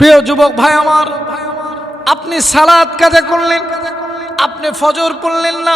প্রিয় যুবক ভাই আমার, আপনি সালাদ কাজে করলেন, আপনি ফজর পড়লেন না,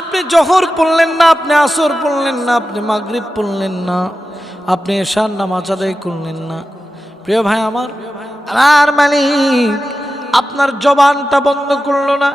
আপনি জহর পড়লেন না, আপনি আসর পড়লেন না, আপনি মাগরিব পড়লেন না, আপনি এশার নামাজ আদায় করলেন না। প্রিয় ভাই আমার আর মালিক, আপনার জবানটা বন্ধ করল না,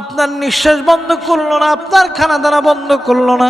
আপনার নিঃশ্বাস বন্ধ করল না, আপনার খানা দানা বন্ধ করল না,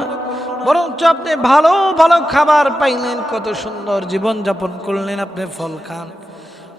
বরঞ্চ আপনি ভালো ভালো খাবার পাইলেন, কত সুন্দর জীবন যাপন করলেন, আপনি ফল খান।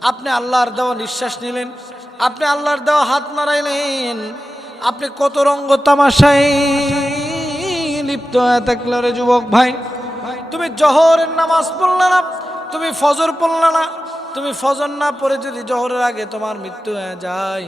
আপনি আল্লাহর দেওয়া নিঃশ্বাস নিলেন, আপনি আল্লাহর দেওয়া হাত নাড়াইলেন, আপনি কত রঙ্গ তামাশায় লিপ্ত রে যুবক ভাই। তুমি জহরের নামাজ পড়লে না, তুমি ফজর পড়লে না, তুমি ফজর না পড়ে যদি জহরের আগে তোমার মৃত্যু হয়ে যায়,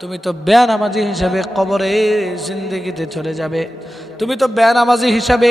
তুমি তো বেনামাজি হিসাবে কবরে জিন্দগিতে চলে যাবে। তুমি তো বেনামাজি হিসাবে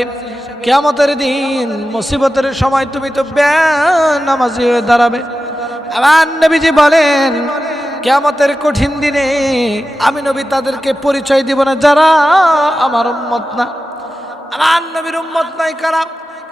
কেমতের দিন, মুসিবতের সময় তুমি তো বেনামাজি হয়ে দাঁড়াবে। আমার নবীজি বলেন কেমতের কঠিন দিনে আমি নবী তাদেরকে পরিচয় দিব না, যারা আমার উম্মত না। আমার নবীর উম্মত নয় কারা?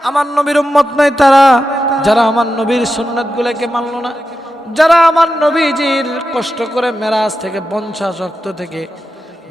আমার নবীর উম্মত নয় তারা, যারা আমার নবীর সুন্নত গুলাকে মানলো না। যারা আমার নবীজির কষ্ট করে মেরাজ থেকে, পঞ্চাশ অক্ত থেকে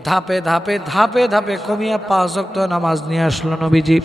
ধাপে ধাপে ধাপে ধাপে কমিয়া পাঁচ অক্ত নামাজ নিয়ে আসলো নবীজি।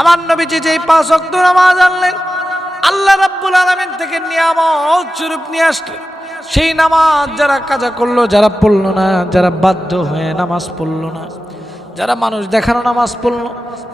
আমার নবীজি যেই পাঁচ অক্ত নামাজ আনলেন, আল্লাহ রাব্বুল আলমিন থেকে নিয়ামত স্বরূপ নিয়ে আসলেন সেই নামাজ যারা কাজা করল, যারা পড়ল না, যারা বাধ্য হয়ে নামাজ পড়ল না, যারা মানুষ দেখানো নামাজ পড়ল,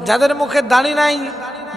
যাদের মুখে দাড়ি নাই,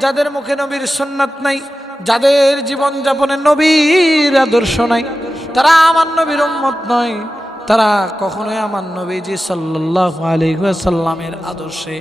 যাদের মুখে নবীর সন্ন্যাত নাই, যাদের জীবন যাপনে নবীর আদর্শ নাই, তারা আমার নবীর উম্মত নয়, তারা কখনোই আমার নবীজি সাল্লাহ আলিহাসাল্লামের আদর্শে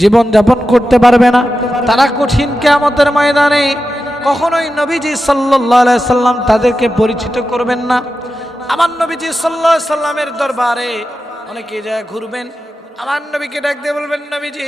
জীবন যাপন করতে পারবে না। তারা কঠিন কেয়ামতের ময়দানে কখনোই নবীজি সাল্লাহ সাল্লাম তাদেরকে পরিচিত করবেন না। আমার নবীজি সাল্লাহ সাল্লামের দরবারে অনেকে যায় ঘুরবেন, আমার নবীকে ডাক দিয়ে বলবেন, নবীজি,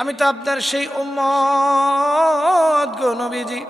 আমি তো আপনার সেই উম্মত গো নবীজি।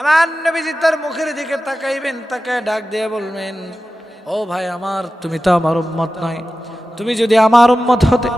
আমার নবীজি তার মুখের দিকে তাকাইবেন, তাকায় ডাক দিয়ে বলবেন, ও ভাই আমার, তুমি তো আমার উম্মত নয় তুমি যদি আমার উম্মত হতে,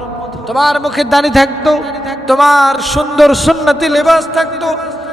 তোমার মুখে দাঁড়িয়ে থাকতো, তোমার সুন্দর সুন্নতি লেবাস থাকতো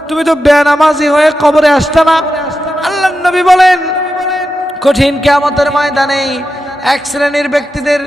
তুমি তো বেনামাজি হয়ে কবরে আসতে না। আল্লাহ নবী বলেন, কঠিন কেয়ামতের ময়দানে এক শ্রেণির ব্যক্তিদের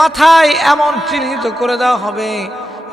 মাথায় এমন চিহ্নিত করে দেওয়া হবে,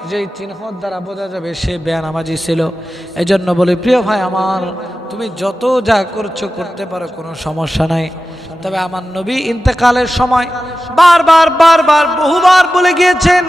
যেই চিহ্ন দ্বারা বোঝা যাবে সে বেয়ানামাজি ছিল। এই জন্য বলি, প্রিয় ভাই আমার, তুমি যত যা করছ করতে পারো, কোনো সমস্যা নাই। তবে আমার নবী ইন্তেকালের সময় বারবার বারবার, বহুবার বলে গিয়েছেন,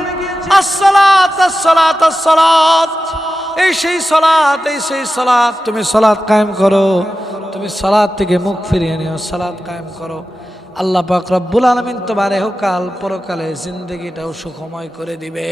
আসসালাত আসসালাত আসসালাত। এই সেই সলাৎ এই সেই সলাৎ তুমি সলাৎ কায়েম করো। তুমি সলাৎ থেকে মুখ ফিরিয়ে নিও সলাৎ কায়েম করো। আল্লাহ পাক আলমিন তোমার এহকাল পরকালে জিন্দগিটাও সুখময় করে দিবে।